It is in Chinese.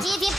别急